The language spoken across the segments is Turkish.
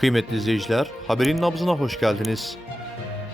Kıymetli izleyiciler, haberin nabzına hoş geldiniz.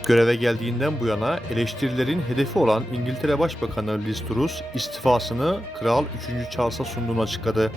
Göreve geldiğinden bu yana eleştirilerin hedefi olan İngiltere Başbakanı Liz Truss istifasını Kral 3. Charles'a sunduğunu açıkladı.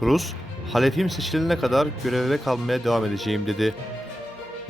Truss, halefim seçilene kadar göreve kalmaya devam edeceğim dedi.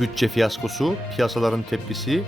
Bütçe fiyaskosu, piyasaların tepkisi,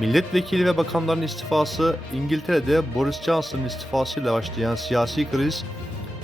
milletvekili ve bakanların istifası, İngiltere'de Boris Johnson'ın istifasıyla başlayan siyasi kriz,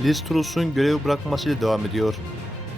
Liz Truss'un görevi bırakmasıyla devam ediyor.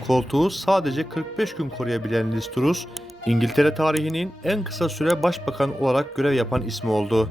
Koltuğu sadece 45 gün koruyabilen Liz Truss, İngiltere tarihinin en kısa süre başbakan olarak görev yapan ismi oldu.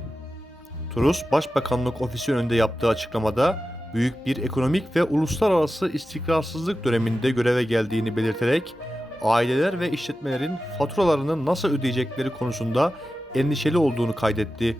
Truss, Başbakanlık Ofisi önünde yaptığı açıklamada büyük bir ekonomik ve uluslararası istikrarsızlık döneminde göreve geldiğini belirterek aileler ve işletmelerin faturalarını nasıl ödeyecekleri konusunda endişeli olduğunu kaydetti.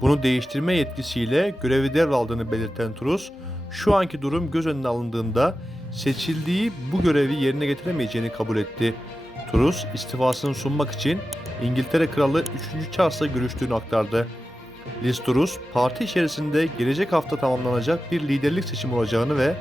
Bunu değiştirme yetkisiyle görevi devraldığını belirten Truss, şu anki durum göz önüne alındığında seçildiği bu görevi yerine getiremeyeceğini kabul etti. Truss istifasını sunmak için İngiltere Kralı 3. Charles'la görüştüğünü aktardı. Liz Truss, parti içerisinde gelecek hafta tamamlanacak bir liderlik seçimi olacağını ve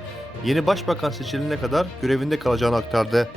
yeni başbakan seçilene kadar görevinde kalacağını aktardı.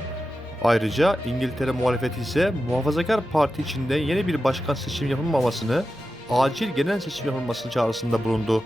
Ayrıca İngiltere muhalefeti ise muhafazakar parti içinde yeni bir başkan seçim yapılmamasını, acil genel seçim yapılmasını çağrısında bulundu.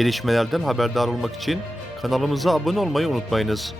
Gelişmelerden haberdar olmak için kanalımıza abone olmayı unutmayınız.